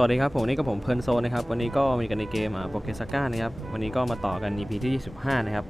สวัสดีครับผมนี่กับผมเพลินโซนนะครับวันนี้ก็มีกันในเกมโปเกซาก้านะครับวันนี้ก็มาต่อกัน EP ที่15นะครับ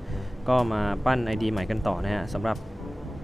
ก็มาปั้น ID ใหม่กันต่อนะฮะสำหรับ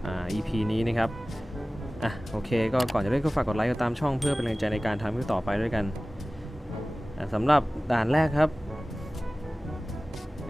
อ่า EP นี้นะครับอะโอเค ก็ก่อนจะเล่นก็ฝากกดไลค์กดตามช่องเพื่อเป็นแรงใจในการทำคลิปต่อไปด้วยกันอะสำหรับด่านแรกครับ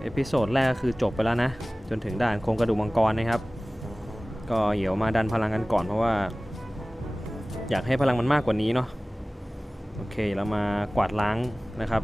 เอพิโซดแรกก็คือจบไปแล้วนะ จนถึงด่านโครงกระดูกมังกรนะครับ ก็เดี๋ยวมาดันพลังกันก่อนเพราะว่า อยากให้พลังมันมากกว่านี้เนาะ โอเคเรามากวาดล้างนะครับ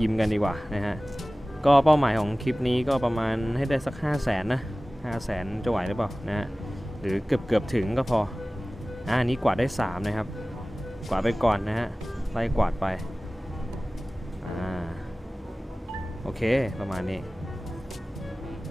ยิมกันดีกว่านะฮะก็เป้าหมายของคลิปนี้ก็ประมาณให้ได้สัก 5 0 0แสนนะ5 0 0แสนจะไหวหรือเปล่านะฮะหรือเกือบเกือบถึงก็พออ่านี้กวาดได้ 3 นะครับ กวาดไปก่อนนะฮะไล่กวาดไปอ่าโอเคประมาณนี้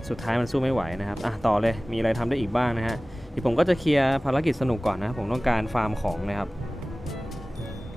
สุดท้ายมันสู้ไม่ไหวนะครับอะต่อเลยมีอะไรทำได้อีกบ้างนะฮะเดี๋ยวผมก็จะเคลียร์ภารกิจสนุกก่อนนะผมต้องการฟาร์มของนะครับ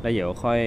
แล้วเดี๋ยวค่อย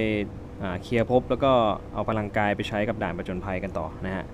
อเคลียร์ภพแล้วก็เอาพลังกายไปใช้กับด่านประจนภัยกันต่อนะฮะ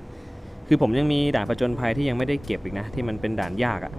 คือผมยังมีด่านประจนภัยที่ยังไม่ได้เก็บอีกนะที่มันเป็นด่านยากอะ่ะ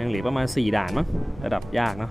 ยังเหลือประมาณ 4 ด่านมั้งระดับยากเนาะ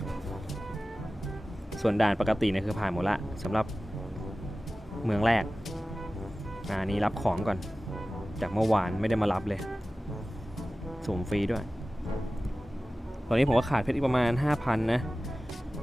ส่วนด่านปกติเนี่ยคือผ่านหมดละสำหรับเมืองแรกอ่านี้รับของก่อน จากเมื่อวานไม่ได้มารับเลยสุ่มฟรีด้วย ตอนนี้ผมก็ขาดเพชรอีกประมาณ 5,000 นะ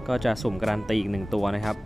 ก็จะสุ่มการันตีอีกหนึ่งตัวนะครับ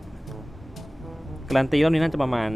การันตีรอบนี้น่าจะประมาณ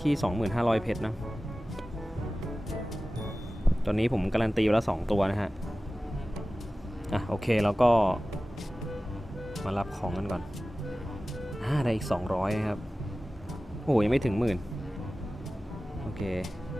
ที่ 25,000 เพชรนะ ตอนนี้ผมการันตีแล้ว 2 ตัวนะฮะ อะโอเคแล้วก็มารับของกันก่อนอ่าได้อีก 200 นะครับ โอ้ยยังไม่ถึงหมื่น โอเค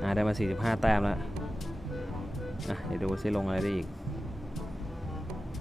อ่าได้มา 45 แต้มแล้ว อะเดี๋ยวดูซิลงอะไรได้อีก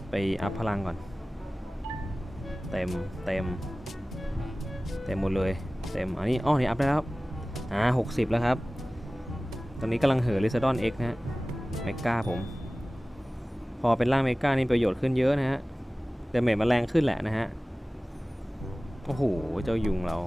ไปอัพพลังก่อน เต็มเต็มเต็มหมดเลย เต็มอันนี้อ๋อนี่อัพได้แล้วอ่าหกสิบแล้วครับ ตอนนี้กำลังเห่อลิซาดอนเอ็กนะฮะเมกาผม พอเป็นร่างเมกานี่ประโยชน์ขึ้นเยอะนะฮะแต่เมจมันแรงขึ้นแหละนะฮะโอ้โหเจ้ายุงเรา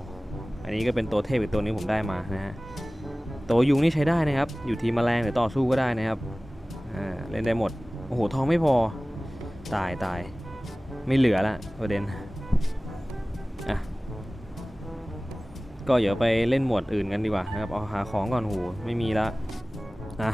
อันนี้ก็เป็นตัวเทพอีกตัวนี้ผมได้มานะฮะตัวยุงนี่ใช้ได้นะครับ อยู่ทีมแมลงหรือต่อสู้ก็ได้นะครับอ่าเล่นได้หมด โอ้โหทองไม่พอ ตายตาย ไม่เหลือละประเด็น ก็เดี๋ยวไปเล่นหมวดอื่นกันดีกว่านะครับเอาหาของก่อนโหไม่มีละอะ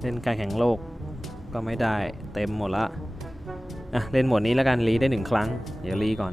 เล่นการแข่งโลกก็ไม่ได้เต็มหมดละอะเล่นหมวดนี้แล้วกันรีได้หนึ่งครั้งเดี๋ยวรีก่อน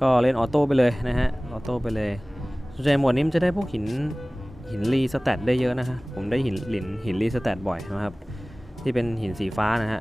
ก็เล่นออโต้ไปเลยนะฮะออโต้ไปเลยส่วนใหญ่หมวดนี้มันจะได้พวกหินหินรีสแตทได้เยอะนะฮะผมได้หินหินหินรีสแตทบ่อยนะครับ ที่เป็นหินสีฟ้านะฮะ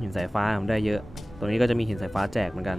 หินสายฟ้าผมได้เยอะ ตัวนี้ก็จะมีหินสายฟ้าแจกเหมือนกัน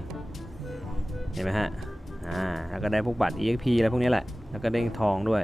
เห็นไหมฮะ อ่าแล้วก็ได้พวกบัตร EXP อะไรพวกนี้แหละ แล้วก็เด้ทองด้วย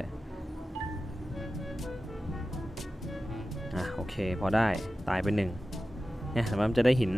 อะโอเคพอได้ตายไปหนึ่งเนี่ยสำหรับจะได้หิน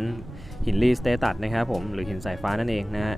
หินรีสเตตัสนะครับผมหรือหินสายฟ้านั่นเองนะฮะ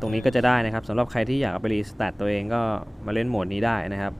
ตรงนี้ก็จะได้นะครับสำหรับใครที่อยากเอาไปรีสเตตตัวเองก็มาเล่นโหมดนี้ได้นะครับ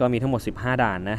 ก็มีทั้งหมด 15 ด่านนะ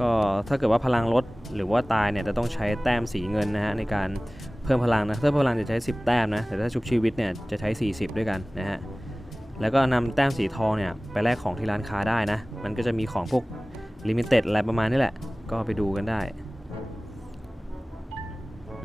ก็ถ้าเกิดว่าพลังลดหรือว่าตายเนี่ยจะต้องใช้แต้มสีเงินนะฮะในการเพิ่มพลังนะถ้าเพิ่มพลังจะใช้ 10 แต้มนะแต่ถ้าชุบชีวิตเนี่ยจะใช้ 40 ด้วยกันนะฮะแล้วก็นำแต้มสีทองเนี่ยไปแลกของที่ร้านค้าได้นะ มันก็จะมีของพวกลิมิเต็ดอะไรประมาณนี้แหละ ก็ไปดูกันได้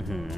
หือ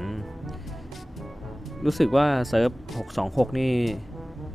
รู้สึกว่าเซิร์ฟ 626 นี่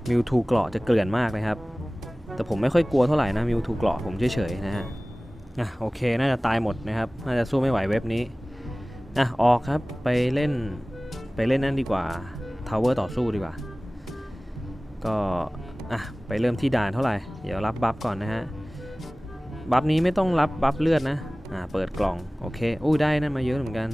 มิวทูเกราะจะเกลื่อนมากนะครับ แต่ผมไม่ค่อยกลัวเท่าไหร่นะมิวทูเกราะผมเฉยๆนะฮะ อะโอเคน่าจะตายหมดนะครับ น่าจะสู้ไม่ไหวเว็บนี้อะออกครับไปเล่นไปเล่นนั่นดีกว่าทาวเวอร์ต่อสู้ดีกว่า ก็อะไปเริ่มที่ด่านเท่าไหร่ เดี๋ยวรับบัฟก่อนนะฮะ บัฟนี้ไม่ต้องรับบัฟเลือดนะ อ่าเปิดกล่องโอเคอู้ได้นั่นมาเยอะเหมือนกัน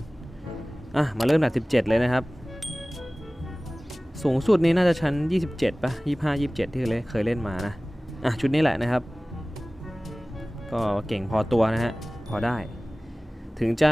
อะมาเริ่มด่าน17 เลยนะครับ สูงสุดนี้น่าจะชั้น 27ปะ25 27 ที่เคยเล่นมานะ อะชุดนี้แหละนะครับ ก็เก่งพอตัวนะฮะ พอได้ ถึงจะ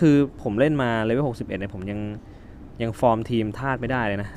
คือผมเล่นมาเลเวล61เนี่ยผมยังยังฟอร์มทีมทาดไม่ได้เลยนะ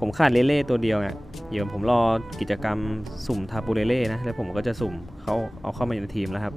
ผมขาดเลเล่ตัวเดียวเนี่ยเดี๋ยวผมรอกิจกรรมสุ่มทาปูเลเล่นะ แล้วผมก็จะสุ่มเขาเอาเข้ามาในทีมแล้วครับ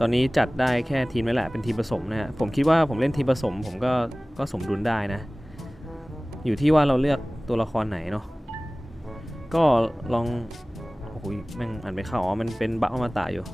ตอนนี้จัดได้แค่ทีมนั่นแหละเป็นทีมผสมนะฮะ ผมคิดว่าผมเล่นทีมผสม ผมก็ก็สมดุลได้นะ อยู่ที่ว่าเราเลือกตัวละครไหนเนาะ ก็ลอง โอ้โหแม่งอ่านไม่เข้าอ๋อมันเป็นบัฟอมตะอยู่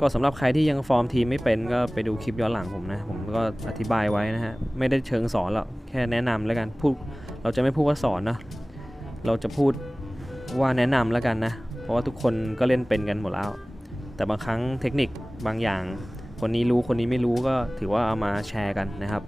ก็สำหรับใครที่ยังฟอร์มทีมไม่เป็นก็ไปดูคลิปย้อนหลังผมนะ ผมก็อธิบายไว้นะฮะ ไม่ได้เชิงสอนหรอกแค่แนะนำแล้วกันพูดเราจะไม่พูดว่าสอนนะเราจะพูดว่าแนะนำแล้วกันนะ เพราะว่าทุกคนก็เล่นเป็นกันหมดแล้ว แต่บางครั้งเทคนิคบางอย่าง คนนี้รู้คนนี้ไม่รู้ก็ถือว่าเอามาแชร์กันนะครับ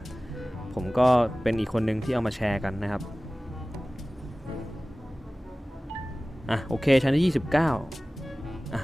ผมก็เป็นอีกคนหนึ่งที่เอามาแชร์กันนะครับ อะโอเคชั้นที่29อะ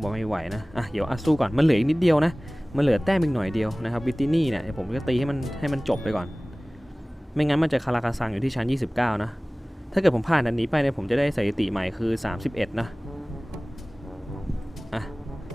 บอกไม่ไหวนะอะเดี๋ยวอะสู้ก่อนมันเหลืออีกนิดเดียวนะมันเหลือแต้มอีกหน่อยเดียวนะครับวิตตินี่เนี่ยผมจะตีให้มันให้มันจบไปก่อน ไม่งั้นมันจะคาราคาซังอยู่ที่ชั้น 29 นะ ถ้าเกิดผมผ่านอันนี้ไปเนี่ยผมจะได้สถิติใหม่คือ 31 นะอะ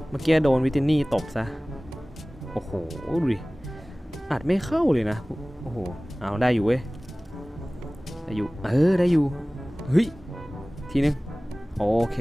เมื่อกี้โดนวิตตินี่ตบซะโอ้โหดูดิอัดไม่เข้าเลยนะโอ้โหเอาได้อยู่เว้ยได้อยู่เออได้อยู่เฮ้ย ทีนึง โอเค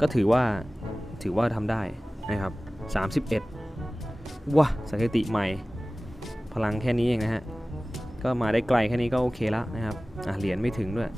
ก็ถือว่าถือว่าทำได้นะครับ 31ว้าสถิติใหม่ พลังแค่นี้เองนะฮะ ก็มาได้ไกลแค่นี้ก็โอเคแล้วนะครับ อะเหรียญไม่ถึงด้วย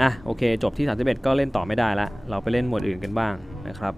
อะโอเค จบที่ 31 ก็เล่นต่อไม่ได้ละ เราไปเล่นหมวดอื่นกันบ้างนะครับ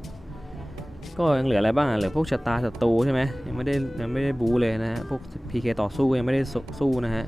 ก็ยังเหลืออะไรบ้างอะเหลือพวกชะตาศัตรูใช่ไหมยังไม่ได้ยังไม่ได้บูเลยนะฮะ พวก PK ต่อสู้ยังไม่ได้สู้สู้นะฮะ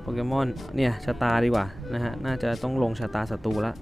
โปเกมอนเนี่ยชะตาดีกว่านะฮะ น่าจะต้องลงชะตาศัตรูละ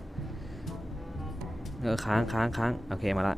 เออค้างค้างค้างโอเคมาละ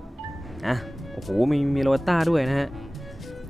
อะโอ้โหมีมีโรต้าด้วยนะฮะ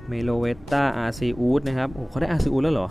เมโลเวต้าอาร์ซีอูดนะครับโอ้เขาได้อาร์ซีอูดแล้วเหรอ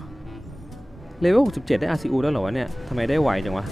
เลเวล67 ได้อาร์ซีอูดแล้วเหรอวะเนี่ยทำไมได้ไวจังวะ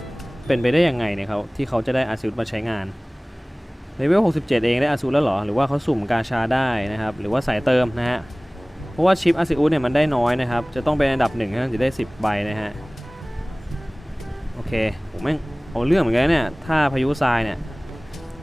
เป็นไปได้ยังไงเนี่ยเขาที่เขาจะได้อาร์ซีอูดมาใช้งานเลเวล67 เองได้อาร์ซีอูดแล้วเหรอหรือว่าเขาสุ่มกาชาได้นะครับหรือว่าสายเติมนะฮะ ราะว่าชิปอาซีอูดเนี่ยมันได้น้อยนะครับ จะต้องเป็นอันดับหนึ่งถึงจะได้ 10 ใบนะฮะ โอเคผมแม่งเอาเรื่องเหมือนกันเนี่ย ถ้าพายุทรายเนี่ย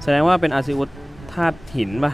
แสดงว่าเป็นอาซีอูดธาตุหินปะ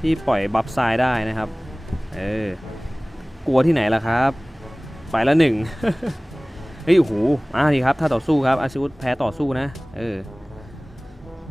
ที่ปล่อยบัฟทรายได้นะครับ เออ กลัวที่ไหนล่ะครับ ไปละหนึ่งเฮ้ยโอ้โหมาดีครับ ถ้าต่อสู้ครับ อาชิวุธแพ้ต่อสู้นะ เออ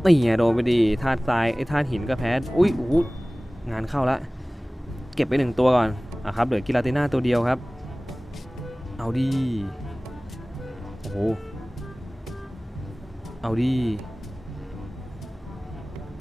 นี่ไงโดนไปดีธาตุทรายไอ้ธาตุหินก็แพ้ อุ้ยโอ้งานเข้าละ เก็บไปหนึ่งตัวก่อนอะครับเหลือกิลาติน่าตัวเดียวครับ เอาดีโอ้โหเอาดี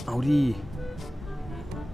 เอาดี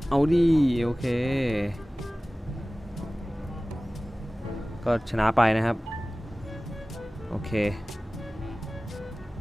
เอาดีโอเค ก็ชนะไปนะครับ โอเค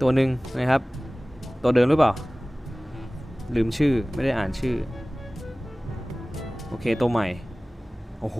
ตัวหนึ่งนะครับ ตัวเดิมหรือเปล่า ลืมชื่อไม่ได้อ่านชื่อ โอเค ตัวใหม่ โอ้โห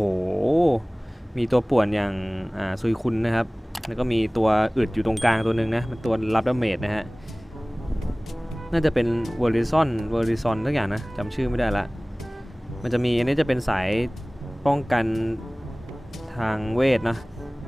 มีตัวป่วนอย่างอ่าซุยคุณนะครับ แล้วก็มีตัวอึดอยู่ตรงกลางตัวหนึ่งนะ มันตัวรับดาเมจนะฮะ น่าจะเป็นเวอร์ริซอนเวอร์ริซอนทุกอย่างนะจำชื่อไม่ได้ละ มันจะมีอันนี้จะเป็นสายป้องกันทางเวทนะ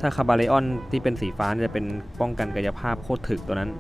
ถ้าคาบาเลออนที่เป็นสีฟ้านจะเป็นป้องกันกายภาพโคตรถึกตัวนั้น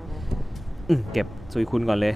เก็บซุยคุณก่อนเลย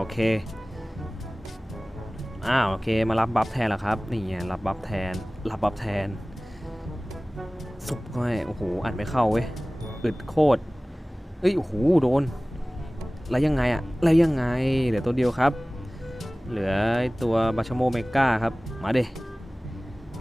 โอเค อ้าวโอเคมารับบัฟแทนแล้วครับนี่ไงรับบัฟแทนรับบัฟแทนสุบเข้าไปโอ้โหอัดไม่เข้าเว้ยอึดโคตรเอ้ยโอ้โหโดนแล้วยังไงอะแล้วยังไงเหลือตัวเดียวครับ เหลือตัวบาชโมเมกาครับมาเด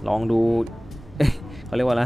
ลองดูเอ้ยเขาเรียกว่าอะไร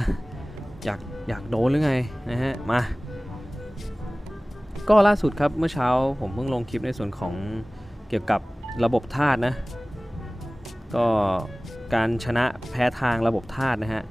อยากอยากโดนหรือไงนะฮะมาก็ล่าสุดครับเมื่อเช้าผมเพิ่งลงคลิปในส่วนของเกี่ยวกับระบบธาตุนะ ก็การชนะแพ้ทางระบบธาตุนะฮะ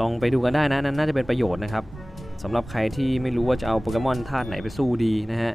ลองไปดูกันได้นะนั่นน่าจะเป็นประโยชน์นะครับสำหรับใครที่ไม่รู้ว่าจะเอาโปเกมอนธาตุไหนไปสู้ดีนะฮะ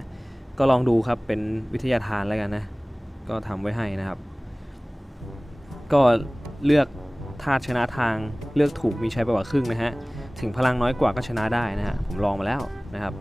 ก็ลองดูครับเป็นวิทยาทานแล้วกันนะ ก็ทำไว้ให้นะครับ ก็เลือกธาตุชนะทางเลือกถูกมีใชัยไปกว่าครึ่งนะฮะ ถึงพลังน้อยกว่าก็ชนะได้นะฮะ ผมลองมาแล้วนะครับ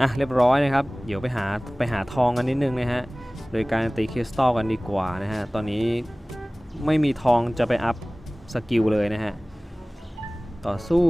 อะเรียบร้อยนะครับ เดี๋ยวไปหาไปหาทองกันนิดนึงนะฮะ โดยการตีคริสตัลกันดีกว่านะฮะ ตอนนี้ ไม่มีทองจะไปอัพสกิลเลยนะฮะ ต่อสู้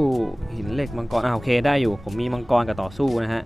หินเหล็กมังกรอ่าโอเคได้อยู่ ผมมีมังกรกับต่อสู้นะฮะ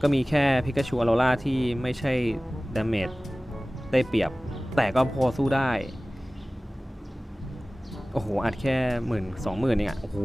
ก็มีแค่พิกาชูอโรล่าที่ไม่ใช่ดาเมจได้เปรียบ แต่ก็พอสู้ได้ โอ้โห อัดแค่หมื่นสองหมื่นเองอะโอ้โห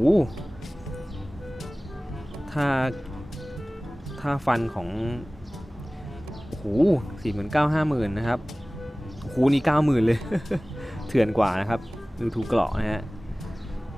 ถ้า ถ้าฟันของ โอ้โหสี่หมื่นเก้าห้าหมื่นนะครับโอ้โหนี่เก้าหมื่นเลย เถื่อนกว่านะครับ ดูถูกเกราะนะฮะ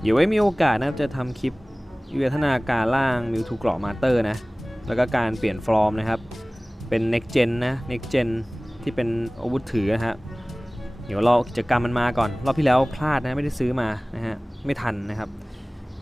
เดี๋ยวไว้มีโอกาสนะครับจะทำคลิปวิวัฒนาการล่างมิวทูเกราะมาเตอร์นะ แล้วก็การเปลี่ยนฟอร์มนะครับ เป็น next gen นะ next gen ที่เป็นอาวุธถือนะฮะ เดี๋ยวรอกิจกรรมมันมาก่อน รอบที่แล้วพลาดนะไม่ได้ซื้อมานะฮะ ไม่ทันนะครับ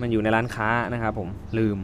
มันอยู่ในร้านค้านะครับผมลืม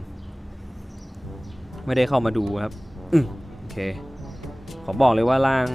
ไม่ได้เข้ามาดูครับอโอเค ขอบอกเลยว่าร่าง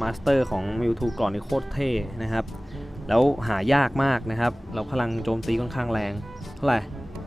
มาสเตอร์ของมิวทูก่อนนี่โคตรเท่นะครับ แล้วหายากมากนะครับเราพลังโจมตีค่อนข้างแรง เท่าไหร่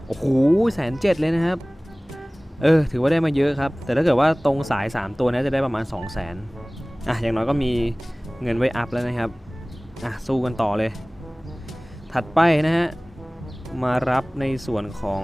โอ้โหแสนเจ็ดเลยนะครับ เออ ถือว่าได้มาเยอะครับ แต่ถ้าเกิดว่าตรงสาย 3 ตัวนี้จะได้ประมาณ 2 0 0 0 0นอะ อย่างน้อยก็มีเงินไว้อัพแล้วนะครับ อะ สู้กันต่อเลย ถัดไปนะฮะ มารับในส่วนของ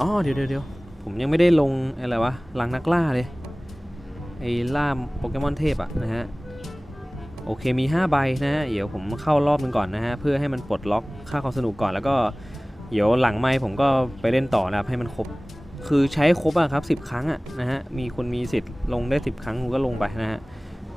อ๋อเดี๋ยวเดี๋ยวเดี๋ยวผมยังไม่ได้ลงอะไรวะลังนักล่าเลยไอ้ล่ามโปเกมอนเทพอะนะฮะ โอเคมี 5 ใบนะฮะเดี๋ยวผมเข้ารอบนึงก่อนนะฮะเพื่อให้มันปลดล็อกค่าความสนุกก่อนแล้วก็เดี๋ยวหลังไมค์ผมก็ไปเล่นต่อนะครับให้มันครบคือใช้ครบอะครับ10 ครั้งอะนะฮะมีคนมีสิทธิ์ลงได้ 10 ครั้งคุณก็ลงไปนะฮะ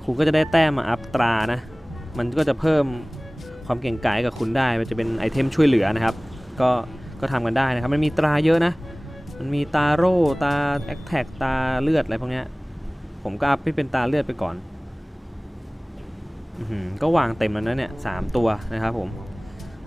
คุณก็จะได้แต้มมาอัพตรานะ มันก็จะเพิ่มความเก่งกาจให้กับคุณได้ มันจะเป็นไอเทมช่วยเหลือนะครับ ก็ก็ทำกันได้นะครับ มันมีตราเยอะนะ มันมีตาโร่ตาแอคแท็กตาเลือดอะไรพวกเนี้ยผมก็อัพให้เป็นตาเลือดไปก่อน ก็วางเต็มแล้วนะเนี่ยสามตัวนะครับผม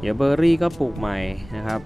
เดี๋ยวเบอร์รี่ก็ปลูกใหม่นะครับ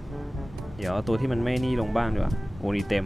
เดี๋ยวตัวที่มันไม่นี่ลงบ้างดีกว่าโอ้นี่เต็ม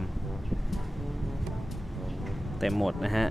เต็มหมดนะฮะ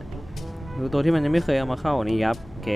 ดูตัวที่มันยังไม่เคยเอามาเข้านี่ครับ โอเค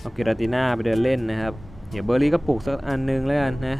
เอากิราติน่าไปเดินเล่นนะครับ เดี๋ยวเบอร์รี่ก็ปลูกสักอันหนึงแล้วกันนะ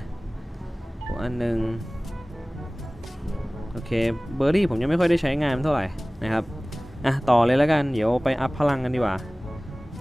ปลูกอันหนึงโอเค เบอร์รี่ผมยังไม่ค่อยได้ใช้งานมันเท่าไหร่นะครับ อะ ต่อเลยแล้วกัน เดี๋ยวไปอัพพลังกันดีกว่า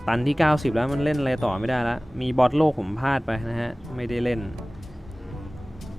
ตันที่ 90 แล้วมันเล่นอะไรต่อไม่ได้แล้วมีบอทโลกผมพลาดไปนะฮะ ไม่ได้เล่น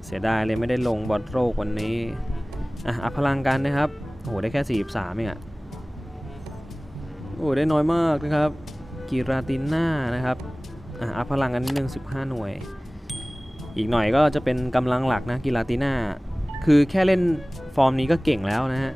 เสียดายเลยไม่ได้ลงบอทโลกวันนี้ อะอัพพลังกันนะครับโอ้โหได้แค่ 43เองอะโอ้โหได้น้อยมากนะครับกิราติน่านะครับ อะอัพพลังกันนิดนึง15 หน่วย อีกหน่อยก็จะเป็นกำลังหลักนะกิราติน่า คือแค่เล่นฟอร์มนี้ก็เก่งแล้วนะฮะ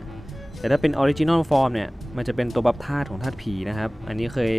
แต่ถ้าเป็นออริจินอลฟอร์มเนี่ย มันจะเป็นตัวบัฟธาตุของธาตุผีนะครับ อันนี้เคย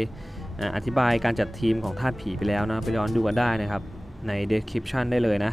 อธิบายการจัดทีมของธาตุผีไปแล้วนะ ไปย้อนดูกันได้นะครับใน description ได้เลยนะ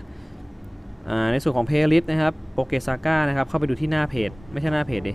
ในส่วนของ playlist นะครับโปเกซาก้านะครับเข้าไปดูที่หน้าเพจ ไม่ใช่หน้าเพจดิ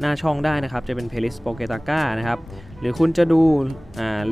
หน้าช่องได้นะครับ จะเป็น playlist โปเกซาก้านะครับหรือคุณจะดู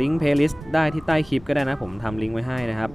ลิงก์ playlist ได้ที่ใต้คลิปก็ได้นะ ผมทำลิงก์ไว้ให้นะครับ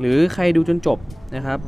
หรือใครดูจนจบนะครับ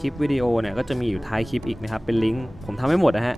คลิปวิดีโอเนี่ยก็จะมีอยู่ท้ายคลิปอีกนะครับ เป็นลิงก์ผมทำให้หมดนะฮะ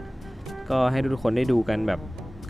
ก็ให้ทุกคนได้ดูกันแบบ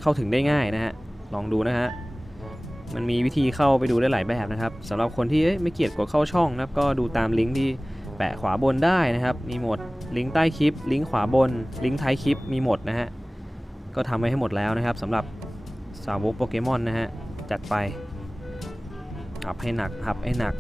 เข้าถึงได้ง่ายนะฮะลองดูนะฮะ มันมีวิธีเข้าไปดูได้หลายแบบนะครับสำหรับคนที่ไม่เกียดกดเข้าช่องนะครับก็ดูตามลิงก์ที่แปะขวาบนได้นะครับ มีหมดลิงก์ใต้คลิป ลิงก์ขวาบน ลิงก์ท้ายคลิปมีหมดนะฮะก็ทำไว้ให้หมดแล้วนะครับสำหรับสาวกโปเกมอนนะฮะจัดไปอัพให้หนักอัพให้หนัก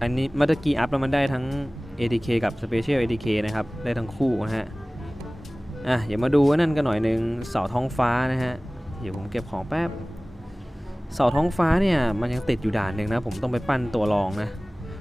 อันนี้เมื่อกี้อัพแล้วมันได้ทั้ง ATK กับ Special ATK นะครับ ได้ทั้งคู่นะฮะอะเดี๋ยวมาดูนั่นกันหน่อยหนึ่งเสาท้องฟ้านะฮะ เดี๋ยวผมเก็บของแป๊บ เสาท้องฟ้าเนี่ยมันยังติดอยู่ด่านหนึ่งนะ ผมต้องไปปั้นตัวรองนะ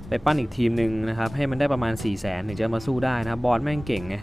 ไปปั้นอีกทีมหนึ่งนะครับให้มันได้ประมาณ 4 0 0แสนถึงจะมาสู้ได้นะบอสแม่งเก่งไง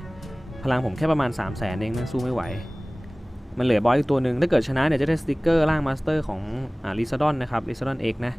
พลังผมแค่ประมาณ 3 0 0แสนเองนะสู้ไม่ไหว มันเหลือบอสอีกตัวหนึ่งถ้าเกิดชนะเนี่ยจะได้สติกเกอร์ร่างมาสเตอร์ของอ่าลิซาดอนนะครับลิซาดอนเอ็กนะ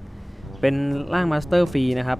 เป็นร่างมาสเตอร์ฟรีนะครับ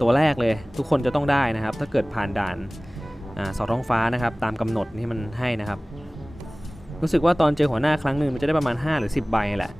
ตัวแรกเลยทุกคนจะต้องได้นะครับ ถ้าเกิดผ่านด่านอ่าเสาท้องฟ้านะครับ ตามกำหนดที่มันให้นะครับ รู้สึกว่าตอนเจอหัวหน้าครั้งหนึ่งมันจะได้ประมาณ 5 หรือ 10 ใบแหละ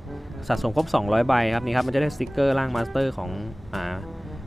สะสมครบ 200 ใบครับนี่ครับมันจะได้สติกเกอร์ร่างมาสเตอร์ของอ่า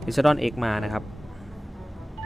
ลิซาดอนเอ็กมานะครับ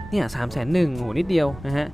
เนี่ยสามแสนหนึ่งโหนิดเดียวนะฮะ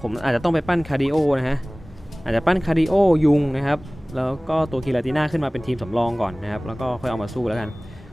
ผมอาจจะต้องไปปั้นคาร์ดิโอนะฮะอาจจะปั้นคาร์ดิโอยุงนะครับแล้วก็ตัวกิลาติน่าขึ้นมาเป็นทีมสำรองก่อนนะครับแล้วก็ค่อยเอามาสู้แล้วกัน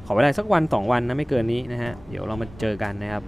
ขอเวลาสักวัน 2 วันนะไม่เกินนี้นะฮะเดี๋ยวเรามาเจอกันนะครับ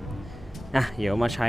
อะเดี๋ยวมาใช้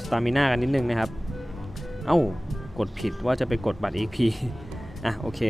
สตามิน่ากันนิดนึงนะครับ เอ้ากดผิดว่าจะไปกดบัตร EP อะโอเค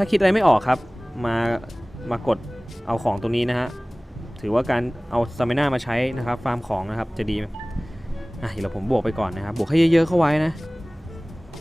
ถ้าคิดอะไรไม่ออกครับ มามากดเอาของตัวนี้นะฮะ ถือว่าการเอาสตมิน่ามาใช้นะครับ ฟาร์มของนะครับจะดีอะเดี๋ยวผมบวกไปก่อนนะครับ บวกให้เยอะๆเข้าไว้นะ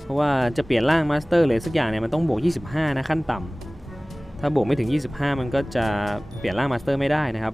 เพราะว่าจะเปลี่ยนร่างมาสเตอร์เลยสักอย่างเนี่ยมันต้องบวก 25 นะขั้นต่ำถ้าบวกไม่ถึง 25 มันก็จะเปลี่ยนร่างมาสเตอร์ไม่ได้นะครับ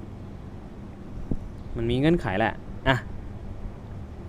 มันมีเงื่อนไขแหละ อะ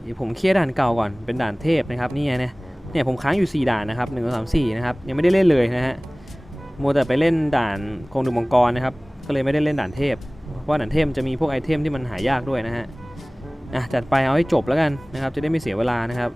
เดี๋ยวผมเคลียร์ด่านเก่าก่อน เป็นด่านเทพนะครับ นี่ไงเนี่ย เนี่ยผมค้างอยู่ 4 ด่านนะครับ 1 2 3 4 นะครับ ยังไม่ได้เล่นเลยนะฮะ มัวแต่ไปเล่นด่านคงดูมังกรนะครับ ก็เลยไม่ได้เล่นด่านเทพ เพราะด่านเทพจะมีพวกไอเทมที่มันหายากด้วยนะฮะอะจัดไปเอาให้จบแล้วกันนะครับ จะได้ไม่เสียเวลานะครับ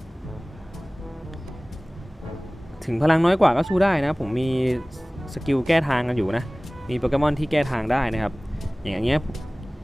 ถึงพลังน้อยกว่าก็สู้ได้นะ ผมมีสกิลแก้ทางกันอยู่นะ มีโปเกมอนที่แก้ทางได้นะครับ อย่างเงี้ย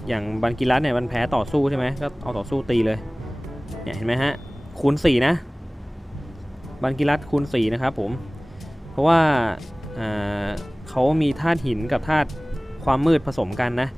อย่างบันกิรัสเนี่ยมันแพ้ต่อสู้ใช่ไหมก็เอาต่อสู้ตีเลยเนี่ยเห็นไหมฮะคูณ4นะบันกิรัสคูณ4นะครับผมเพราะว่า เขามีธาตุหินกับธาตุความมืดผสมกันนะ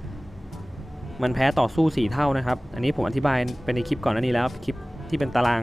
มันแพ้ต่อสู้ 4 เท่านะครับ อันนี้ผมอธิบายไปในคลิปก่อนหน้านี้แล้ว คลิปที่เป็นตาราง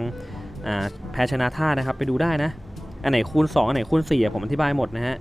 าแพ้ชนะธาตุนะครับ ไปดูได้นะ อันไหนคูณ 2 อันไหนคูณ4อ่ผมอธิบายหมดนะฮะ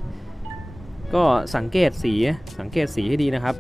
ก็สังเกตสีสังเกตสีให้ดีนะครับ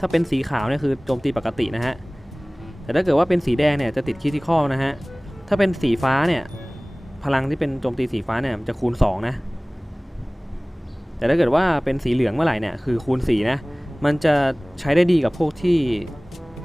ถ้าเป็นสีขาวเนี่ยคือโจมตีปกตินะฮะ แต่ถ้าเกิดว่าเป็นสีแดงเนี่ยจะติดคิติคอลนะฮะ ถ้าเป็นสีฟ้าเนี่ยพลังที่เป็นโจมตีสีฟ้าเนี่ยจะคูณ 2 นะ แต่ถ้าเกิดว่าเป็นสีเหลืองเมื่อไหร่เนี่ยคือคูณ4นะมันจะใช้ได้ดีกับพวกที่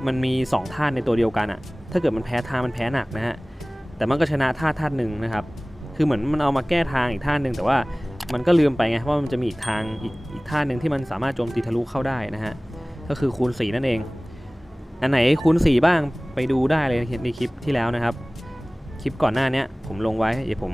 มันมี 2 ธาตุในตัวเดียวกันอะถ้าเกิดมันแพ้ทางมันแพ้หนักนะฮะแต่มันก็ชนะธาตุธาตุหนึ่งนะครับคือเหมือนมันเอามาแก้ทางอีกธาตุหนึ่งแต่ว่ามันก็ลืมไปไงว่ามันจะมีอีกทางอีกอีกธาตุหนึ่งที่มันสามารถโจมตีทะลุเข้าได้นะฮะก็คือคูณ 4 นั่นเอง อันไหนคูณ 4 บ้างไปดูได้เลยในคลิปที่แล้วนะครับ คลิปก่อนหน้านี้ผมลงไว้เดี๋ยวผม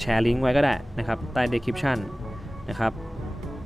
แชร์ลิงก์ไว้ก็ได้นะครับใต้ description นะครับ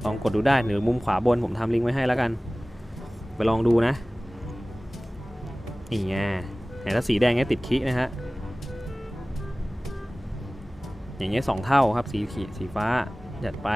ลองกดดูได้หรือมุมขวาบนผมทำลิงก์ไว้ให้แล้วกัน ไปลองดูนะนี่ไงไหนถ้าสีแดงเนี้ยติดคินะฮะอย่างเงี้ยสองเท่าครับสีขีสีฟ้าจัดไป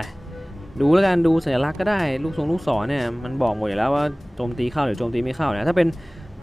ดูแล้วกันดูสัญลักษณ์ก็ได้ลูกทรงลูกศรเนี่ยมันบอกหมดอยู่แล้วว่าโจมตีเข้าหรือโจมตีไม่เข้าเนี่ยถ้าเป็น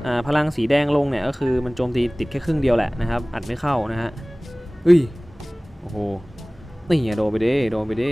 อ่าพลังสีแดงลงเนี่ยก็คือมันโจมตีติดแค่ครึ่งเดียวแหละนะครับอัดไม่เข้านะฮะเฮ้ยโอ้โหนี่ไงโดนไปดิโดนไปดิ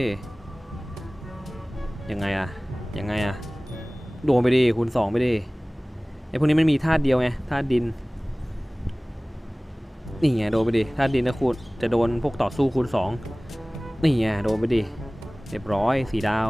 ยังไงอะยังไงอะโดนไปดิคูณสองไปดิไอพวกนี้มันมีธาตุเดียวไงธาตุดิน นี่ไงโดนไปดิธาตุดินนะคูณจะโดนพวกต่อสู้คูณสองนี่ไงโดนไปดิเรียบร้อยสีดาว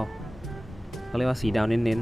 เขาเรียกว่าสีดาวเน้น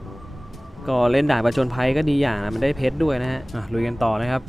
ๆก็เล่นด่านประจนภัยก็ดีอย่างนะมันได้เพชรด้วยนะฮะลุยกันต่อนะครับ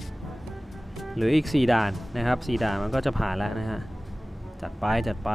หลืออีก 4 ด่านนะครับ 4 ด่านมันก็จะผ่านแล้วนะฮะ จัดไปจัดไป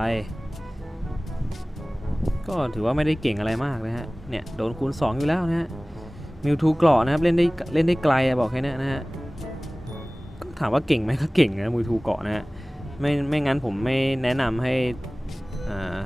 ก็ถือว่าไม่ได้เก่งอะไรมากนะฮะ เนี่ยโดนคูณ 2 อยู่แล้วนะฮะ มิวทูเกราะนะครับเล่นได้เล่นได้ไกลอะบอกแค่นี้นะฮะ ก็ถามว่าเก่งไหมก็เก่งนะมิวทูเกาะนะฮะ ไม่ไม่งั้นผมไม่แนะนำให้อ่า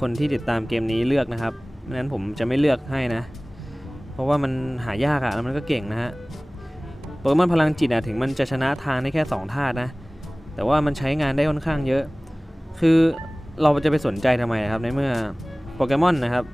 คนที่ติดตามเกมนี้เลือกนะครับไม่นั้นผมจะไม่เลือกให้นะ เพราะว่ามันหายากอะแล้วมันก็เก่งนะฮะโปเกมอนพลังจิตอะถึงมันจะชนะทางได้แค่ 2 ธาตุนะ แต่ว่ามันใช้งานได้ค่อนข้างเยอะ คือ เราจะไปสนใจทำไมครับในเมื่อโปเกมอนนะครับ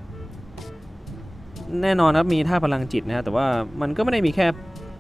แน่นอนครับมีท่าพลังจิตนะฮะแต่ว่ามันก็ไม่ได้มีแค่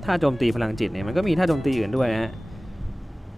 ท่าโจมตีพลังจิตเนี่ยมันก็มีท่าโจมตีอื่นด้วยนะฮะ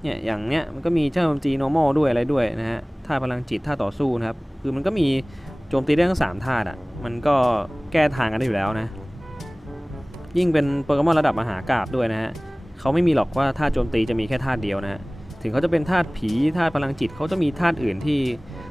เนี่ยอย่างเนี้ยมันก็มีเจ้าโจมตี normal ด้วยอะไรด้วยนะฮะท่าพลังจิตท่าต่อสู้นะครับ คือมันก็มีโจมตีได้ทั้งสามท่าอะมันก็แก้ทางกันได้อยู่แล้วนะ ยิ่งเป็นโปเกมอนระดับมหากราบด้วยนะฮะเขาไม่มีหรอกว่าท่าโจมตีจะมีแค่ท่าเดียวนะฮะ ถึงเขาจะเป็นธาตุผีธาตุพลังจิตเขาจะมีธาตุอื่นที่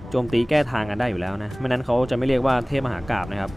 โจมตีแก้ทางกันได้อยู่แล้วนะไม่นั้นเขาจะไม่เรียกว่าเทพมหากราบนะครับ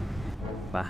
ไปะ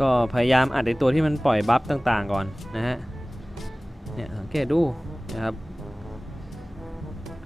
ก็พยายามอัดในตัวที่มันปล่อยบัฟต่างๆก่อนนะฮะเนี่ยสังเกตดูนะครับ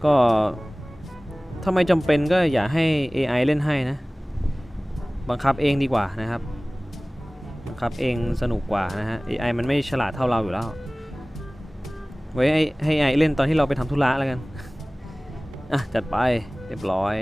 ก็ถ้าไม่จำเป็นก็อย่าให้ AI เล่นให้นะ บังคับเองดีกว่านะครับ บังคับเองสนุกกว่านะฮะ AI มันไม่ฉลาดเท่าเราอยู่แล้ว ไว้ให้ให้ AI เล่นตอนที่เราไปทำธุระแล้วกันอะจัดไปเรียบร้อย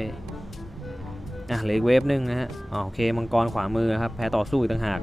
อะเหลืออีกเวฟหนึ่งนะฮะอ๋อโอเคมังกรขวามือครับแพ้ต่อสู้อีกต่างหาก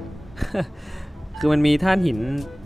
คือมันมีธาตุหิน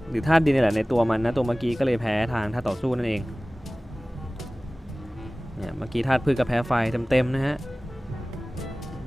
หรือธาตุดินนี่แหละในตัวมันนะตัวเมื่อกี้ก็เลยแพ้ทางท่าตุต่อสู้นั่นเองเนี่ยเมื่อกี้ธาตุพืชก็แพ้ไฟเต็มๆนะฮะ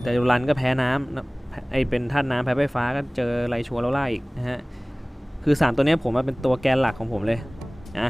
แต่รันก็แพ้น้ำนะไอเป็นธาตุน้ำแพ้ไฟฟ้าก็เจอไรชัวร์แล้วล่าอีกนะฮะคือ 3 ตัวนี้ผมมาเป็นตัวแกนหลักของผมเลยอะ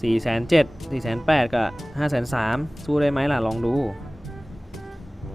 สี่แสนเจ็ดสี่แสนแปดกับห้าแสนสามสู้ได้ไหมล่ะ ลองดู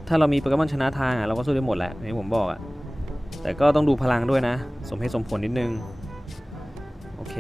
ถ้าเรามีโปเกมอนชนะทางอะเราก็สู้ได้หมดแหละอย่างที่ผมบอกอะ แต่ก็ต้องดูพลังด้วยนะ สมเหตุสมผลนิดนึง โอเค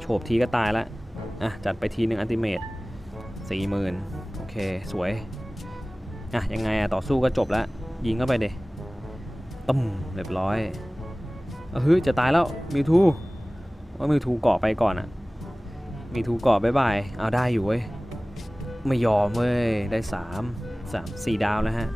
โฉบทีก็ตายละ อะ จัดไปทีหนึ่งอันติเมตสี่หมื่นโอเค สวย อะ ยังไงอะ ต่อสู้ก็จบแล้วยิงเข้าไปเดตุ้มเรียบร้อยเออเฮ้ยจะตายแล้วมิวทูว่ามิวทูเกาะไปก่อนอะ มิวทูเกาะบายบาย เอาได้อยู่เว้ย ไม่ยอมเว้ย ได้สามสามสี่ดาวแล้วฮะ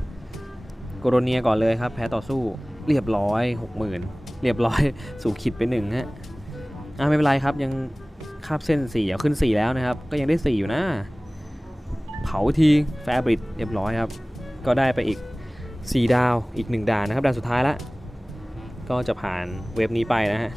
โกโรเนียก่อนเลยครับ แพ้ต่อสู้เรียบร้อยหกหมื่นเรียบร้อย สู่ขิดไปหนึ่งฮะ อะไม่เป็นไรครับยังคาบเส้น4เอาขึ้น 4 แล้วนะครับ ก็ยังได้ 4 อยู่นะ เผาทีแฟบริดเรียบร้อยครับ ก็ได้ไปอีก 4 ดาวอีก 1ด่านนะครับด่านสุดท้ายละก็จะผ่านเว็บนี้ไปนะฮะ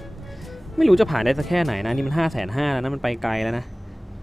ไม่รู้จะผ่านได้สักแค่ไหนนะนี่มัน5 5 0 0 0 0แล้วนะมันไปไกลแล้วนะ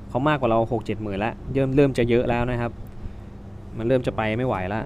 เขามากกว่าเรา6 7หมื่นล้วเริ่มเริ่มจะเยอะแล้วนะครับ มันเริ่มจะไปไม่ไหวแล้ว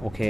โอเค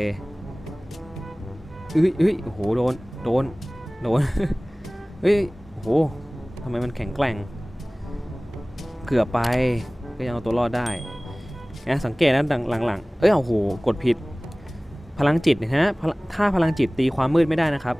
เอ้ยเอ้ยโอ้โหโดนโดนโดนเฮ้ยโอ้โหทำไมมันแข็งแกร่ง เกือบไปก็ยังเอาตัวรอดได้นะสังเกตนะดังหลังๆเอ้ยโอ้โหกดผิด พลังจิตนะฮะถ้าพลังจิตตีความมืดไม่ได้นะครับ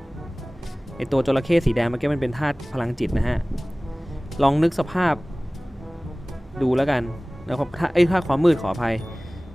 อตัวจระเข้สีแดงเมื่อกี้มันเป็นธาตุพลังจิตนะฮะ ลองนึกสภาพดูแล้วกันนะครับถ้าไอ้ธาตุความมืดขออภัย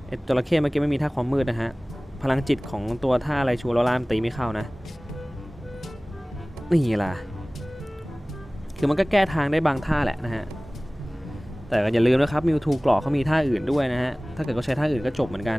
ไอจระเข้เมื่อกี้ไม่มีท่าความมืดนะฮะ พลังจิตของตัวท่าอะไรชัวร์แล้วล่ามตีไม่เข้านะ นี่ล่ะ คือมันก็แก้ทางได้บางท่าแหละนะฮะ แต่อย่าลืมนะครับมิวทูกรอกเขามีท่าอื่นด้วยนะฮะ ถ้าเกิดเขาใช้ท่าอื่นก็จบเหมือนกัน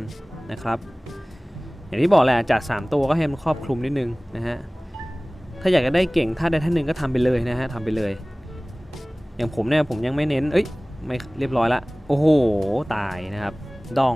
นะครับ อย่างที่บอกแหละจัด3ตัวก็ให้มันครอบคลุมนิดนึงนะฮะ ถ้าอยากจะได้เก่งท่าใดท่าหนึ่งก็ทำไปเลยนะฮะทำไปเลย อย่างผมเนี่ยผมยังไม่เน้น เอ้ยไม่เรียบร้อยละ โอ้โห ตายนะครับดอง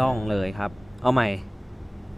ดองเลยครับ เอาใหม่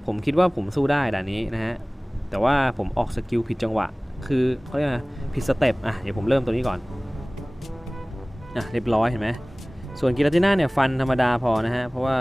ผมคิดว่าผมสู้ได้ด่านนี้นะฮะ แต่ว่าผมออกสกิลผิดจังหวะ คือเขาเรียกว่าผิดสเต็ป อะ เดี๋ยวผมเริ่มตัวนี้ก่อน อะ เรียบร้อยเห็นไหม ส่วนกิราติน่าเนี่ยฟันธรรมดาพอนะฮะ เพราะว่า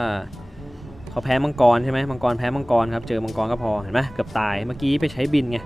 เขาแพ้มังกรใช่ไหมมังกรแพ้มังกรครับเจอมังกรก็พอเห็นไหมเกือบตายเมื่อกี้ไปใช้บินไง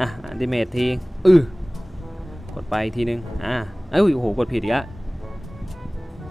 อะอันดิเมททีอือกดไปทีนึงอ่าเอ้ยโอ้โหกดผิดอีกแล้ว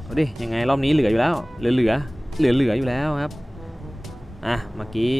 เอาดิยังไงรอบนี้เหลืออยู่แล้ว เหลือเหลือเหลือเหลืออยู่แล้วครับอะเมื่อกี้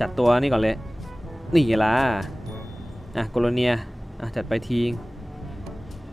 จัดตัวนี่ก่อนเลยนี่ล่ะอะโกโลเนียอะจัดไปที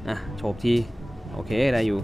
อะโฉบทีโอเคได้อยู่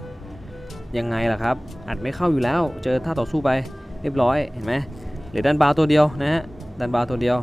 ยังไงล่ะครับอัดไม่เข้าอยู่แล้ว เจอท่าต่อสู้ไป เรียบร้อยเห็นไหมเหลือดันบาวตัวเดียวนะฮะดันบาวตัวเดียว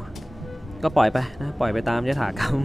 ก็ปล่อยไปนะปล่อยไปตามยถากรรม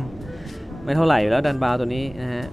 ไม่เท่าไหร่แล้วดันบาวตัวนี้นะฮะ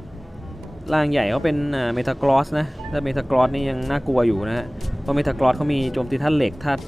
ร่างใหญ่เขาเป็นเมทากรอสนะถ้าเมทากรอสนี่ยังน่ากลัวอยู่นะฮะเพราะเมทากรอสเขามีโจมตีธาตุเหล็กธาตุ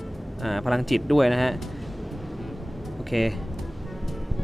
อ่าพลังจิตด้วยนะฮะโอเค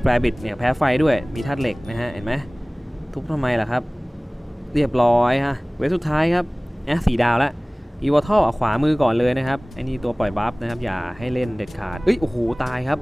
แปรบิดเนี่ยแพ้ไฟด้วยมีธาตุเหล็กนะฮะเห็นไหมทุบทำไมล่ะครับ เรียบร้อยฮะเวฟสุดท้ายครับแอะสีดาวแล้ว อีวอทัลขวามือก่อนเลยนะครับไอ้นี่ตัวปล่อยบัฟนะครับอย่าให้เล่นเด็ดขาดเอ้ยโอ้โหตายครับ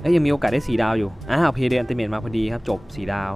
เอ้ยยังมีโอกาสได้สีดาวอยู่อ้าวเพเดอันติเมตมาพอดีครับจบสีดาว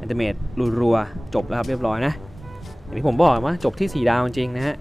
อันติเมตรัวๆจบแล้วครับเรียบร้อยนะอย่างที่ผมบอกว่าจบที่สีดาวจริงนะฮะ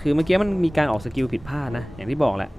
คือเมื่อกี้มันมีการออกสกิลผิดพลาดนะอย่างที่บอกแหละ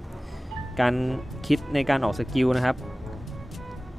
การคิดในการออกสกิลนะครับ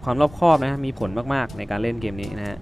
ความรอบคอบนะมีผลมากๆในการเล่นเกมนี้นะฮะ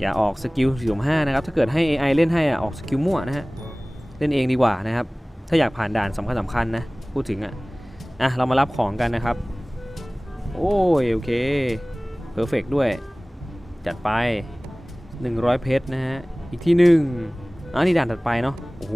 อย่าออกสกิลสี่ห้านะครับถ้าเกิดให้ AI เล่นให้อะออกสกิลมั่วนะฮะ เล่นเองดีกว่านะครับ ถ้าอยากผ่านด่านสำคัญสำคัญนะ พูดถึงอะอะ เรามารับของกันนะครับ โอ้ย โอเคเพอร์เฟกด้วย จัดไป 100 เพชรนะฮะ อีกที่หนึ่งอะนี่ด่านถัดไปเนาะโอ้โห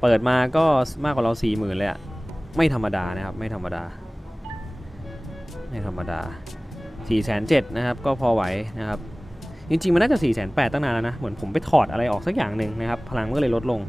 เปิดมาก็มากกว่าเรา 40,000 เลยอะไม่ธรรมดานะครับ ไม่ธรรมดา ไม่ธรรมดา4,700นะครับ ก็พอไหวนะครับ จริงๆ มันน่าจะ4,800ตั้งนานแล้วนะ เหมือนผมไปถอดอะไรออกสักอย่างหนึ่งนะครับ พลังก็เลยลดลง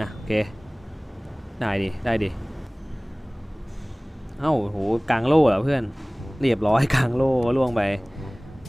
อะ โอเค ได้ดิ ได้ดิ เอ้าโหกลางโล่เหรอเพื่อน เรียบร้อยกลางโล่ล่วงไป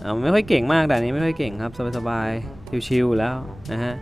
อ่าไม่ค่อยเก่งมากด่านนี้ไม่ค่อยเก่งครับ สบายๆ ชิวๆ แล้วนะฮะ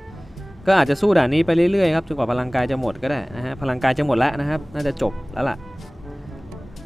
ก็อาจจะสู้ด่านนี้ไปเรื่อยๆ ครับ จนกว่าพลังกายจะหมดก็ได้นะฮะ พลังกายจะหมดแล้วนะครับ น่าจะจบแล้วล่ะ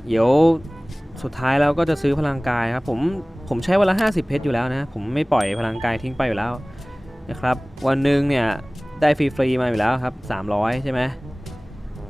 เดี๋ยวสุดท้ายแล้วก็จะซื้อพลังกายครับ ผม ผมใช้วันละ 50 เพชรอยู่แล้วนะ ผมไม่ปล่อยพลังกายทิ้งไปอยู่แล้วนะครับ วันหนึ่งเนี่ยได้ฟรีๆมาอยู่แล้วครับ 300 ใช่ไหม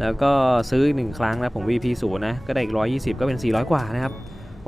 แล้วก็ซื้ออีกหนึ่งครั้งนะผม VP ศูนย์นะ ก็ได้อีก 120 ก็เป็น 400 กว่านะครับ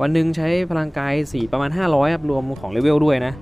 วันหนึ่งใช้พลังกาย 4 ประมาณ 500ครับรวมของเลเวลด้วยนะ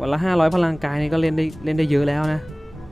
วันละ 500 พลังกายนี่ก็เล่นได้เล่นได้เยอะแล้วนะ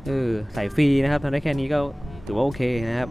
เออ ใส่ฟรีนะครับทำได้แค่นี้ก็ถือว่าโอเคนะครับ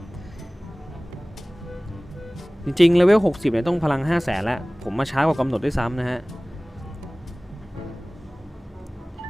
จริงๆเลเวล60เนี่ยต้องพลัง 5 0 0แสนแล้ว ผมมาช้ากว่ากำหนดด้วยซ้ำนะฮะ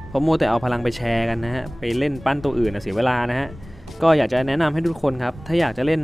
เพราะมัวแต่เอาพลังไปแชร์กันนะฮะ ไปเล่นปั้นตัวอื่นนะเสียเวลานะฮะ ก็อยากจะแนะนำให้ทุกคนครับ ถ้าอยากจะเล่น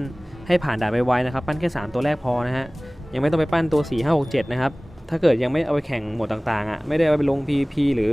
ให้ผ่านด่านไปไวนะครับ ปั้นแค่ 3 ตัวแรกพอนะฮะ ยังไม่ต้องไปปั้นตัว 4 5 6 7 นะครับ ถ้าเกิดยังไม่เอาไปแข่งหมดต่างๆอะ ไม่ได้เอาไปลง PP หรือ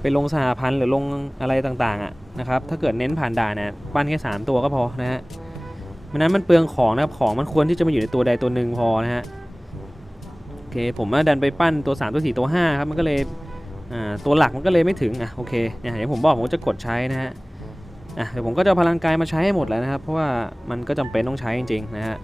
ไปลงสหพันธ์หรือลงอะไรต่างๆอะนะครับ ถ้าเกิดเน้นผ่านด่านเนี่ยปั้นแค่ 3 ตัวก็พอนะฮะ ม่นั้นมันเปลืองของนะครับของมันควรที่จะมาอยู่ในตัวใดตัวหนึ่งพอนะฮะโอเคผมอะดันไปปั้นตัว 3 ตัว 4 ตัว5ครับมันก็เลยตัวหลักมันก็เลยไม่ถึงอะโอเคเนี่ยอย่างผมบอกผมจะกดใช้นะฮะอะเดี๋ยวผมก็จะพลังกายมาใช้ให้หมดแล้วนะครับ เพราะว่ามันก็จำเป็นต้องใช้จริงๆนะฮะ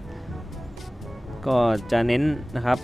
ก็จะเน้นนะครับ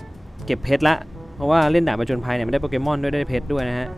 เก็บเพชรละเพราะว่าเล่นดาบประจนภัยเนี่ยไม่ได้โปเกมอนด้วยได้เพชรด้วยนะฮะ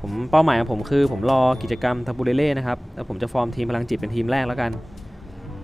ผมเป้าหมายของผมคือผมรอกิจกรรมทับูเรเล่นะครับแล้วผมจะฟอร์มทีมพลังจิตเป็นทีมแรกแล้วกัน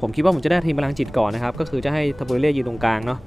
ผมคิดว่าผมจะได้ทีมพลังจิตก่อนนะครับ ก็คือจะให้ทับูเรเล่ยืนตรงกลางเนาะ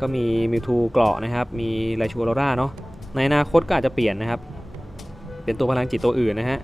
ก็มีมิวทูเกราะนะครับ มีไรชูโรราเนาะในอนาคตก็อาจจะเปลี่ยนนะครับ เป็นตัวพลังจิตตัวอื่นนะฮะ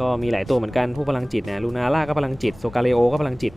ก็มีหลายตัวเหมือนกันพวกพลังจิตนะลูนาร่าก็พลังจิตโซกาเลโอก็พลังจิต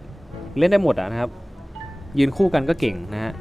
เล่นได้หมดอะนะครับ ยืนคู่กันก็เก่งนะฮะ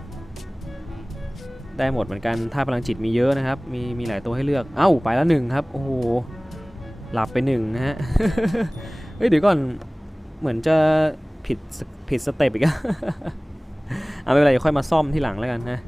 ได้หมดเหมือนกันถ้าพลังจิตมีเยอะนะครับ มีมีหลายตัวให้เลือกเอ้าไปแล้วหนึ่งครับโอ้โหหลับไปหนึ่งนะฮะเฮ้ยเดี๋ยวก่อนเหมือนจะ ผิดผิดสเต็ปอีกอะเอาไม่เป็นไรเดี๋ยวค่อยมาซ่อมที่หลังแล้วกันนะ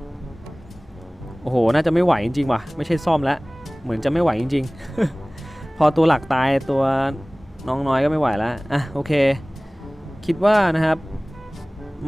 โอ้โห น่าจะไม่ไหวจริงๆว่ะ ไม่ใช่ซ่อมแล้ว เหมือนจะไม่ไหวจริง ๆ พอตัวหลักตายตัวน้องน้อยก็ไม่ไหวแล้ว อะโอเค คิดว่านะครับ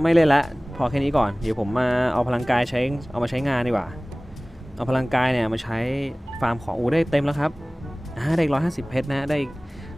ไม่เล่นละ พอแค่นี้ก่อน เดี๋ยวผมมาเอาพลังกายใช้เอามาใช้งานดีกว่า เอาพลังกายเนี่ยมาใช้ฟาร์มของอูได้เต็มแล้วครับอ่าได้ร้อยห้าสิบเพชรนะได้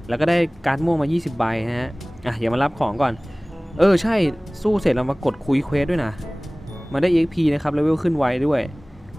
แล้วก็ได้การ์ดม่วงมา 20 ใบนะฮะ อะเดี๋ยวมารับของก่อน เออใช่สู้เสร็จเรามากดคุยเควสด้วยนะมาได้ EXP นะครับเลเวลขึ้นไวด้วย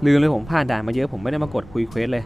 ลืมเลยผมผ่านด่านมาเยอะผมไม่ได้มากดคุยเควสเลย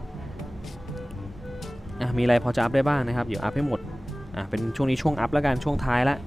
อะมีอะไรพอจะอัพได้บ้างนะครับเดี๋ยวอัพให้หมดอะเป็นช่วงนี้ช่วงอัพแล้วกันช่วงท้ายละ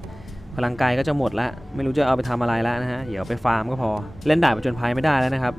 พลังกายก็จะหมดละไม่รู้จะเอาไปทำอะไรแล้วนะฮะเดี๋ยวไปฟาร์มก็พอเล่นด่านประจนภัยไม่ได้แล้วนะครับ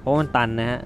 เพราะมันตันนะฮะ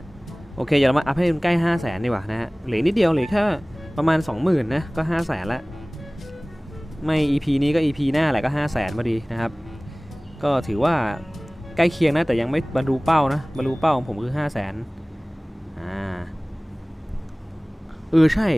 โอเคเดี๋ยวเรามาอัพให้มันใกล้ 5 0 0แสนดีกว่านะฮะเหลือนิดเดียวเหลือแค่ประมาณ 20,000นะก็ 5 0 0แสนละ ไม่ EP นี้ก็ EP หน้าแหละก็ 5 0 0แสนพอดีนะครับ ก็ถือว่าใกล้เคียงนะแต่ยังไม่บรรลุเป้านะบรรลุเป้าของผมคือ 5 0 0แสนอ่าเออใช่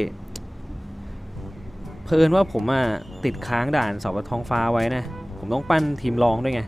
เพลินว่าผมอะติดค้างด่านเสาท้องฟ้าไว้นะ ผมต้องปั้นทีมรองด้วยไง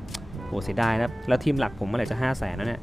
โหเสียดายนะแล้วทีมหลักผมเมื่อไหร่จะ 5 0 0แสนนะเนี่ย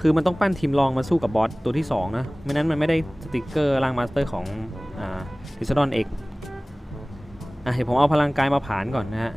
คือมันต้องปั้นทีมรองมาสู้กับบอสตัวที่ 2 นะ ไม่นั้นมันไม่ได้สติกเกอร์รางมาสเตอร์ของอ่าลิซดอนเอก เดี๋ยวผมเอาพลังกายมาผ่านก่อนนะฮะ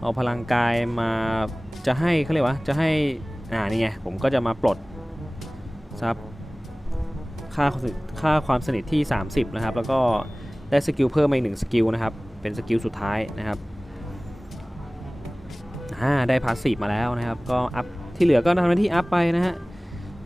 เอาพลังกายมาจะให้เขาเรียกว่าจะให้ อ่านี่ไงผมก็จะมาปลดซับค่าค่าความสนิทที่ 30 นะครับ แล้วก็ได้สกิลเพิ่มมาอีกหนึ่งสกิลนะครับ เป็นสกิลสุดท้ายนะครับอ่าได้พาสซีฟมาแล้วนะครับ ก็อัพที่เหลือก็ทำหน้าที่อัพไปนะฮะ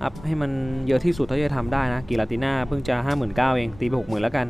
อัพให้มันเยอะที่สุดเท่าที่จะทำได้นะกีลาติน่าเพิ่งจะ 59,000เองตีไป60,000แล้วกัน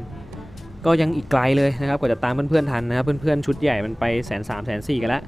ก็ยังอีกไกลเลยนะครับกว่าจะตามเพื่อนๆทันนะครับเพื่อนๆชุดใหญ่มันไปแสนสามแสนสี่กันแล้ว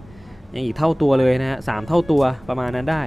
ยังอีกเท่าตัวเลยนะฮะสามเท่าตัวประมาณนั้นได้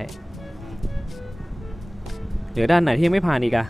เหลือด้านไหนที่ยังไม่ผ่านอีกอะ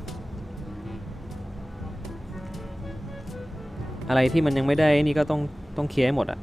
อะไรที่มันยังไม่ได้นี่ก็ต้องต้องเคลียร์ให้หมดอะ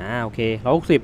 อ่าโอเคร้อยหกสิบ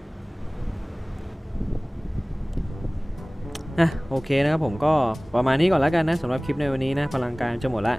นะโอเคนะครับผมก็ประมาณนี้ก่อนแล้วกันนะสำหรับคลิปในวันนี้นะพลังการจะหมดละ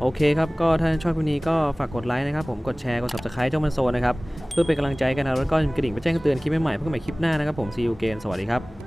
โอเคครับ ก็ถ้าชอบคลิปนี้ก็ฝากกดไลค์นะครับผม กดแชร์ กด subscribe เจ้ามันโซนะครับ เพื่อเป็นกำลังใจกันนะแล้วก็กระดิ่งไปแจ้งเตือนคลิปใหม่ๆเพื่อใหม่คลิปหน้านะครับผม see you again สวัสดีครับ